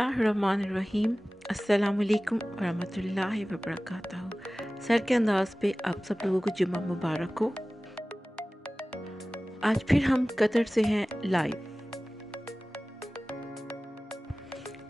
बिस्मिल्लाहिर्रहमानिर्रहीम। अस्सलाम वालेकुम रहमतुल्लाहि व बरकातहू सर के अंदाज पे आप सब लोगों को जुम्मा मुबारक हो। आज फिर हम कतर से हैं लाइव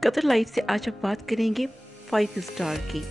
कतर लाइव से आज हम बात करेंगे फाइव स्टार की।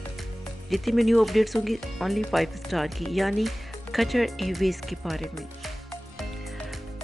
जितनी में न्यू अपडेट्स होंगी ओनली फाइव स्टार की, यानी कटर एयरवेज के बारे में।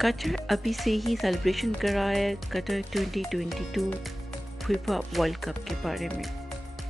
कटर अभी से ही सेलिब्रेशन कर रहा है कटर 2022 फीफा वर्ल्ड कप के बारे में।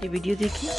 ये वीडियो देखिए।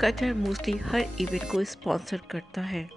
कटर मोस्टली हर इवेंट को स्पॉन्सर करता है।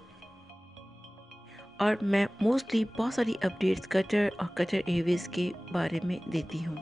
और मैं मोस्टली बहुत सारी अपडेट्स कटर और कटर एयरवेज के बारे में देती हूँ।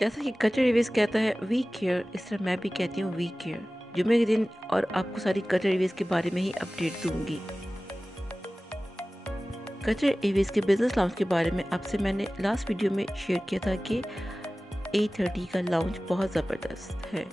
जैसा कि कटर एयरवेज कहता है वी केयर इस तरह मैं भी कहती हूँ वी केयर जुमे के दिन और आपको सारी कटर एयरवेज के बारे में ही अपडेट दूँगी। कटर एयरवेज के बिज़नेस लॉन्च के बारे में आपसे मैंने लास्ट वीडियो में शेयर किया था कि ए थर्टी का लॉन्च बहुत ज़बरदस्त है।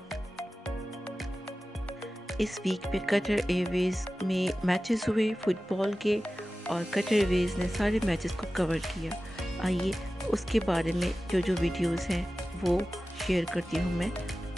इस वीक में कटर एयरवेज में मैचेस हुए फुटबॉल के और कटर एयरवेज ने सारे मैचेस को कवर किया। आइए उसके बारे में जो जो वीडियोस हैं, वो शेयर करती हूँ मैं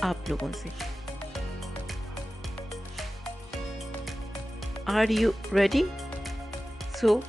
आप लोगों से। Are you ready so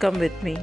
come with me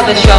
cover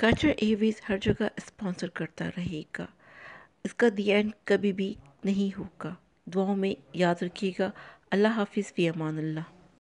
culture Airways हर जगह स्पॉन्सर करता रहेगा। इसका दी एंड कभी भी नहीं होगा। दुआओं में याद रखिएगा। अल्लाह हाफिज़, फ़ी अमान अल्लाह।